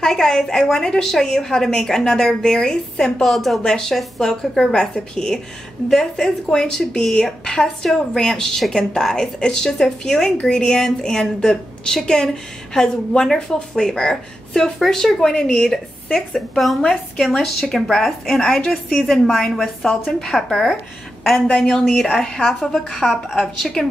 Hi guys, I wanted to show you how to make another very simple, delicious slow cooker recipe. This is going to be pesto ranch chicken thighs. It's just a few ingredients and the chicken has wonderful flavor. So first you're going to need six boneless, skinless chicken breasts and I just seasoned mine with salt and pepper. And then you'll need a half of a cup of chicken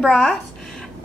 broth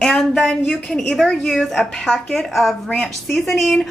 and then you can either use a packet of ranch seasoning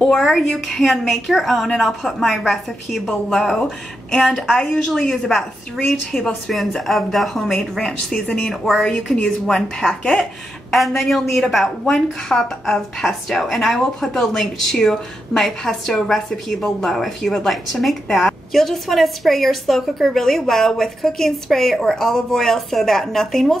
or you can make your own and I'll put my recipe below and I usually use about three tablespoons of the homemade ranch seasoning or you can use one packet and then you'll need about one cup of pesto and I will put the link to my pesto recipe below if you would like to make that. You'll just want to spray your slow cooker really well with cooking spray or olive oil so that nothing will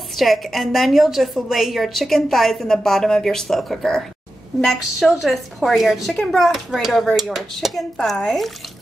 stick and then you'll just lay your chicken thighs in the bottom of your slow cooker. Next, you'll just pour your chicken broth right over your chicken thighs.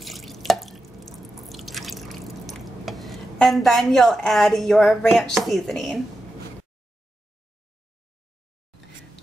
And then you'll add your ranch seasoning.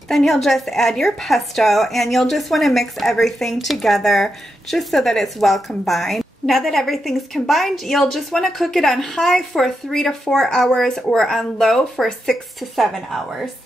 Then you'll just add your pesto and you'll just want to mix everything together just so that it's well combined. Now that everything's combined, you'll just want to cook it on high for three to four hours or on low for six to seven hours.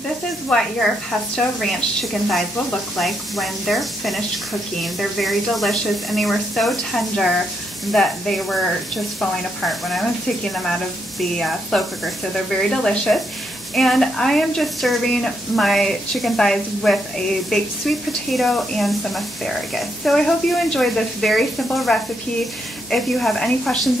This is what your pesto ranch chicken thighs will look like when they're finished cooking. They're very delicious and they were so tender that they were just falling apart when I was taking them out of the uh, slow cooker. So they're very delicious. And I am just serving my chicken thighs with a baked sweet potato and some asparagus. So I hope you enjoyed this very simple recipe. If you have any questions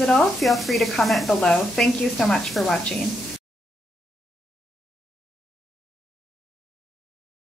at all, feel free to comment below. Thank you so much for watching.